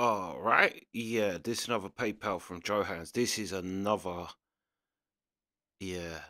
All right. Yeah, this is another PayPal from Johans. This is another, yeah,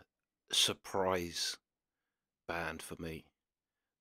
surprise band for me.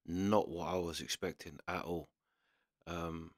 Not what I was expecting at all. Um,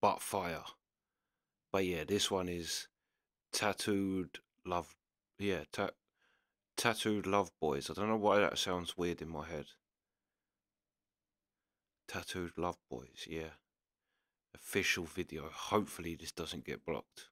but fire. But yeah, this one is Tattooed Love. Yeah, ta- Tattooed Love Boys. I don't know why that sounds weird in my head. Tattooed Love Boys, yeah. Official video. Hopefully this doesn't get blocked.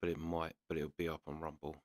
But it might, but it'll be up on Rumble.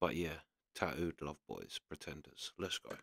But yeah, Tattooed Love Boys, Pretenders. Let's go.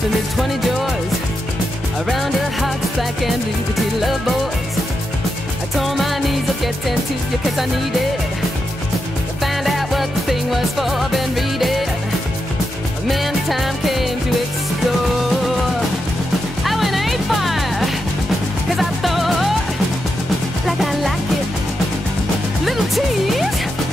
The mid 20 joys around her heart's black and the love boys. I tore my knees up getting to you cause I needed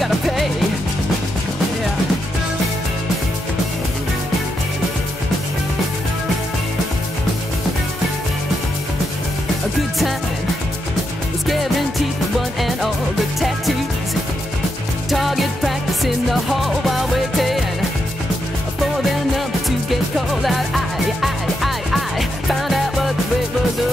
gotta pay.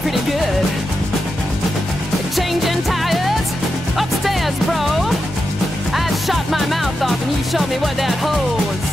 Pretty good. Changing tires upstairs, bro. I shot my mouth off and you showed me what that hole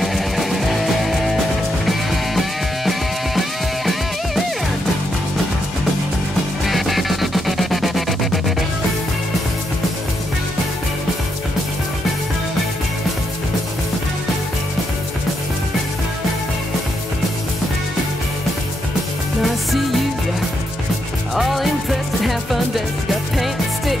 You got paint stick.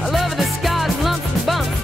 I love the and bumps.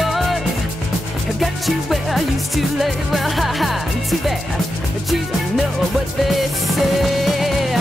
Boys. Have got you where I used to lay. Well, ha ha, too bad. But you don't know what they say.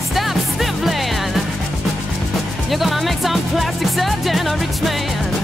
Stop sniffling. You're gonna make some plastic surgeon a rich man.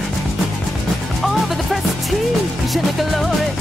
All the prestige and the glory.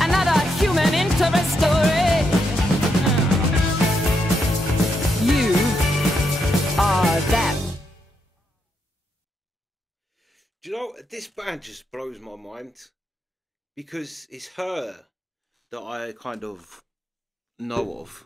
Another human interest story. This band just blows my mind because it's her that I kind of know of.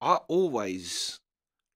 I always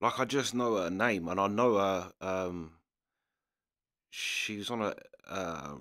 like I just know her name and I know her. Um, she was on a uh,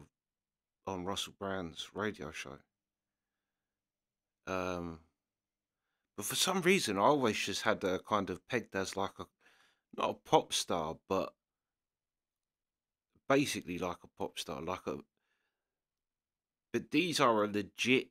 on Russell Brand's radio show. Um, but for some reason, I always just had her kind of pegged as like a not a pop star, but basically like a pop star, like a. But these are a legit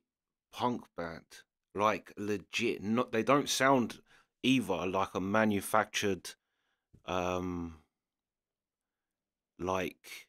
punk band, like legit. Not they don't sound either like a manufactured, um, like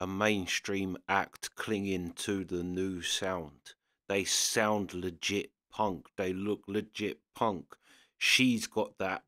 a mainstream act clinging to the new sound. They sound legit punk. They look legit punk. She's got that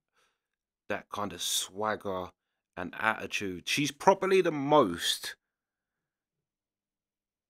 that kind of swagger and attitude. She's probably the most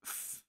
f-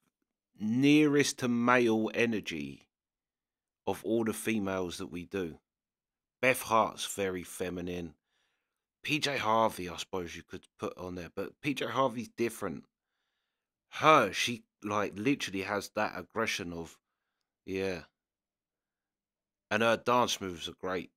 nearest to male energy of all the females that we do. Beth Hart's very feminine. PJ Harvey, I suppose you could put on there, but PJ Harvey's different. her, she like literally has that aggression of, yeah. And her dance moves are great.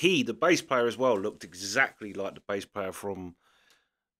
He, the bass player as well, looked exactly like the bass player from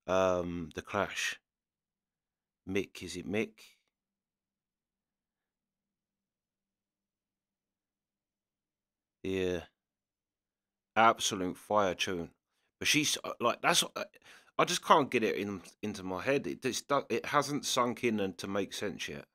um the Clash. Mick, is it Mick? Yeah, absolute fire tune. But she's uh, like that's uh, I just can't get it in into my head. It it hasn't sunk in and to make sense yet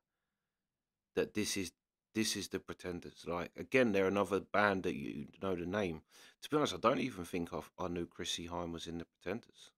that this is this is the Pretenders. Like again, they're another band that you know the name. To be honest, I don't even think I've, I knew Chrissie Hynde was in the Pretenders.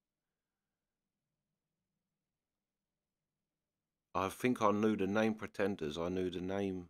I think I knew the name Pretenders. I knew the name.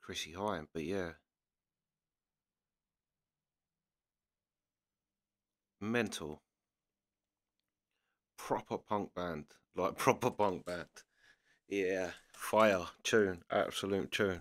Chrissie Hynde, but yeah. Mental. Proper punk band. Like proper punk band. Yeah. Fire. Tune. Absolute tune.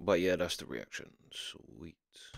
But yeah, that's the reaction. Sweet.